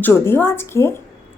যদিও আজকে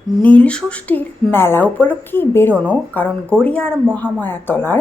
নীল ষষ্ঠীর মেলা উপলক্ষেই বেরোনো, কারণ গড়িয়ার মহামায়া তলার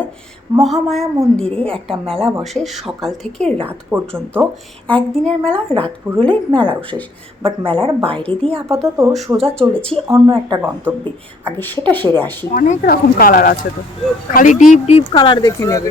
মহামায়া মন্দিরে একটা মেলা বসে সকাল থেকে রাত পর্যন্ত। একদিনের মেলা, রাত পুরোলেই মেলাও শেষ। বাট মেলার বাইরে দিয়ে আপাতত সোজা চলেছি অন্য একটা গন্তব্যে। আগে সেটা সেরে আসি। অনেক রকম কালার আছে তো। খালি ডিপ ডিপ কালার দেখে নেবে।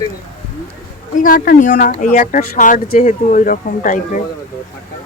এই কালারটা নিও না। এই একটা শার্ট যেহেতু ওই রকম টাইপের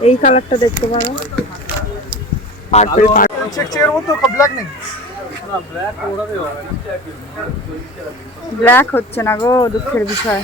এই কালারটা দেখতে পারো। চেক মতো ব্ল্যাক নেই। ব্ল্যাক হচ্ছে না গো দুঃখের বিষয়।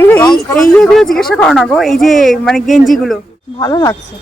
এই যে এই এই এগুলো জিজ্ঞাসা করো না গো এই যে মানে গেঞ্জিগুলো। ভালো লাগছে।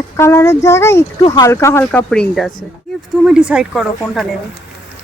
এক কালারের জায়গায় একটু হালকা হালকা প্রিন্ট আছে। তুমি ডিসাইড করো কোনটা নেবে।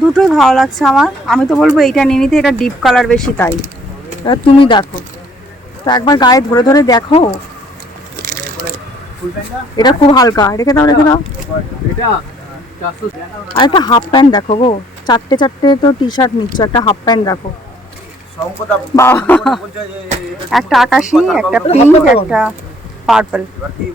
দুটোই ভালো লাগছে আমার। আমি তো বলব এইটা নিয়ে নিতে এটা ডিপ কালার বেশি তাই। এবার তুমি দেখো। তো একবার গায়ে ধরে ধরে দেখো। এটা খুব হালকা। রেখে দাও রেখে দাও। আর একটা হাফ প্যান্ট দেখো গো। চারটে চারটে তো টি শার্ট নিচ্ছ একটা হাফ প্যান্ট দেখো। একটা আকাশি একটা পিঙ্ক একটা পার্পল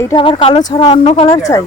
এইটা আবার কালো ছাড়া অন্য কালার চাই?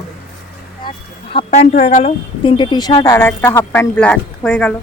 হাফ প্যান্ট হয়ে গেল তিনটে টি শার্ট আর একটা হাফ প্যান্ট ব্ল্যাক হয়ে গেল।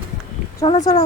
চলো চলো।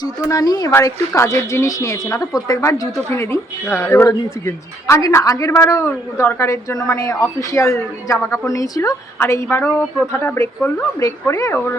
জুতো না নিয়ে এবার একটু কাজের জিনিস নিয়েছে না তো প্রত্যেকবার জুতো কিনে দিই। হ্যাঁ এবারে নিয়েছি গেঞ্জি। আগে না আগেরবারও দরকারের জন্য মানে অফিসিয়াল জামা কাপড় নিয়েছিল আর এইবারও প্রথাটা ব্রেক করল ব্রেক করে ওর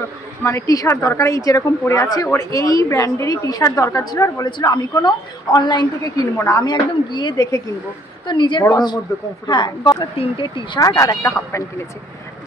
মানে টি শার্ট দরকার এই যেরকম পরে আছে ওর এই ব্র্যান্ডেরই টি শার্ট দরকার ছিল আর বলেছিল আমি কোনো অনলাইন থেকে কিনবো না আমি একদম গিয়ে দেখে কিনবো। তো নিজের মধ্যে হ্যাঁ তিনটে টি শার্ট আর একটা হাফ প্যান্ট কিনেছে।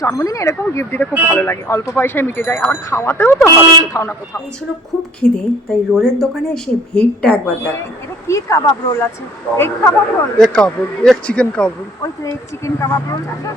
জন্মদিনে এরকম গিফট দিতে খুব ভালো লাগে। অল্প পয়সায় মিটে যায়। আবার খাওয়াতেও তো হবে কোথাও না কোথাও। এই ছিল খুব খিদে তাই রোলের দোকানে এসে ভিড়টা একবার দেখো এটা কি কাবাব রোল আছে? এগ কাবাব রোল এক কাপ রোল এক চিকেন কাপ রোল ওই তো এগ চিকেন কাবাব রোল আছে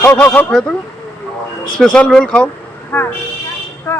খাও খাও খাও খেয়ে স্পেশাল রোল খাও। হ্যাঁ।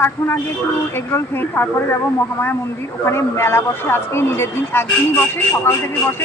এখন আগে একটু এগরোল খেয়ে তারপরে যাব মহামায়া মন্দির। ওখানে মেলা বসে আজকে নিজের দিন। একদিনই বসে সকাল থেকে বসে।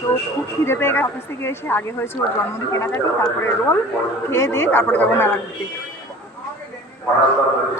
তো খুব খিদে পেয়ে গেছে অফিস থেকে এসে আগে হয়েছে ওর জন্মদিন কেনাকাটি তারপরে রোল খেয়ে দিয়ে তারপরে যাব মেলা ঘুরতে।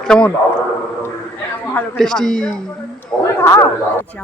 কেমন? ভালো করে টেস্টি?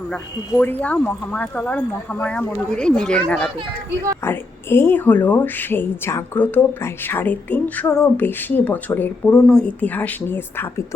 আমরা গড়িয়া মহামায়াতলার মহামায়া মন্দিরে নীলের মেলাতে। আর এই হলো সেই জাগ্রত প্রায় সাড়ে তিনশোরও বেশি বছরের পুরনো ইতিহাস নিয়ে স্থাপিত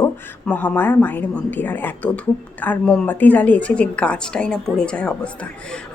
মহামায়া মায়ের মন্দির। আর এত ধূপ আর মোমবাতি জ্বালিয়েছে যে গাছটাই না পড়ে যায় অবস্থা।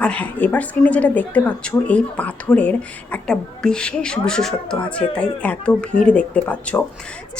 আর হ্যাঁ এবার স্ক্রিনে যেটা দেখতে পাচ্ছ, এই পাথরের একটা বিশেষ বিশেষত্ব আছে, তাই এত ভিড় দেখতে পাচ্ছ।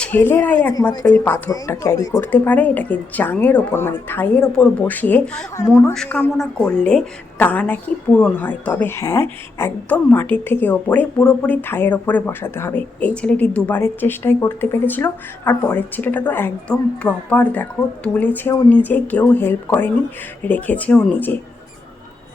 ছেলেরাই একমাত্র এই পাথরটা ক্যারি করতে পারে, এটাকে জাঙের ওপর মানে থাইয়ের ওপর বসিয়ে মনস্কামনা করলে তা নাকি পূরণ হয়। তবে হ্যাঁ একদম মাটির থেকে ওপরে, পুরোপুরি থায়ের ওপরে বসাতে হবে। এই ছেলেটি দুবারের চেষ্টাই করতে পেরেছিল আর পরের ছেলেটা তো একদম প্রপার দেখো, তুলেছেও নিজে, কেউ হেল্প করেনি, রেখেছেও নিজে।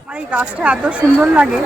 আমার এই গাছটা এত সুন্দর লাগে।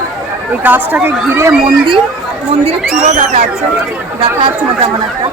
এই গাছটাকে ঘিরে মন্দির মন্দিরের চূড়ো দেখা যাচ্ছে। দেখা যাচ্ছে না তেমন একটা।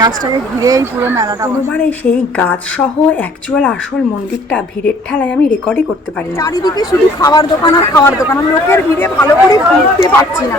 গাছটাকে ঘিরে এই পুরো মেলাটা। কোনোবারে সেই গাছ সহ অ্যাকচুয়াল আসল মন্দিরটা ভিড়ের ঠেলায় আমি রেকর্ডই করতে পারি না। চারিদিকে শুধু খাবার দোকান আর খাবার দোকান। লোকের ভিড়ে ভালো করে ঘুরতে পারছি না।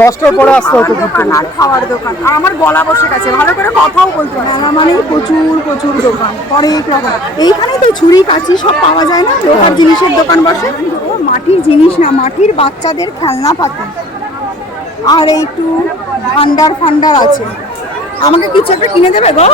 দশটার পরে আসতে হতো দোকান আর খাওয়ার দোকান। আর আমার গলা বসে গেছে ভালো করে কথাও বলতে না। মানে প্রচুর প্রচুর দোকান অনেক রকম। এইখানেই তো ছুরি কাঁচি সব পাওয়া যায় না? লোহার জিনিসের দোকান বসে? ও মাটির জিনিস না মাটির বাচ্চাদের খেলনা পাতি। আর একটু ভান্ডার ফান্ডার আছে। আমাকে কিছু একটা কিনে দেবে গো?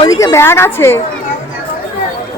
ওদিকে ব্যাগ আছে।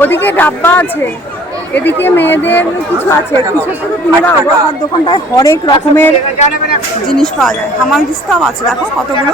ওদিকে ডাব্বা আছে। এদিকে মেয়েদের কিছু আছে। কিছু একটা তো কিনে আমার দোকানটায় হরেক রকমের জিনিস পাওয়া যায়। হামাল দিস্তাও আছে। দেখো কতগুলো।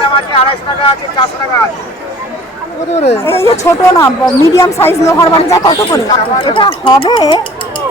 এই যে ছোট না, মিডিয়াম সাইজ লোহার বাড়িটা কত করে। এটা হবে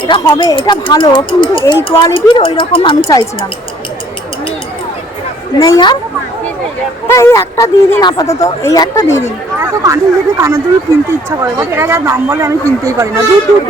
এটা হবে, এটা ভালো, কিন্তু এই কোয়ালিটির ওই রকম আমি চাইছিলাম। নেই আর? তা এই একটা দিয়ে দিন আপাতত এই একটা দিয়ে দিন। এত কানের যদি কানের দুল কিনতে ইচ্ছা করে এরা যা দাম বলে আমি কিনতেই পারি না। দূর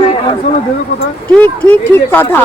ঠিক ঠিক ঠিক কথা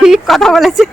ঠিক কথা বলেছে।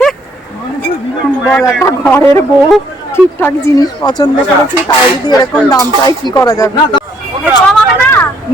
বল একটা ঘরের বউ ঠিকঠাক জিনিস পছন্দ করেছে তাই যদি এরকম দাম চাই কি করা যাবে?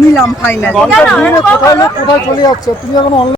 নিলাম ফাইনাল কোথায় চলে যাচ্ছে? তুমি এখন